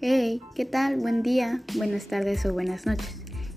Hey, ¿qué tal? Buen día, buenas tardes o buenas noches.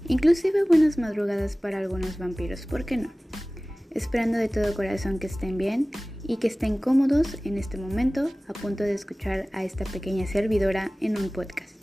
Inclusive buenas madrugadas para algunos vampiros, ¿por qué no? Esperando de todo corazón que estén bien y que estén cómodos en este momento a punto de escuchar a esta pequeña servidora en un podcast.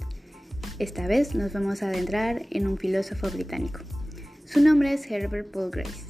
Esta vez nos vamos a adentrar en un filósofo británico. Su nombre es Herbert Paul Grace.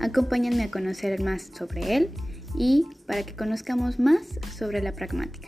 Acompáñenme a conocer más sobre él y para que conozcamos más sobre la pragmática.